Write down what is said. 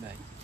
Bye.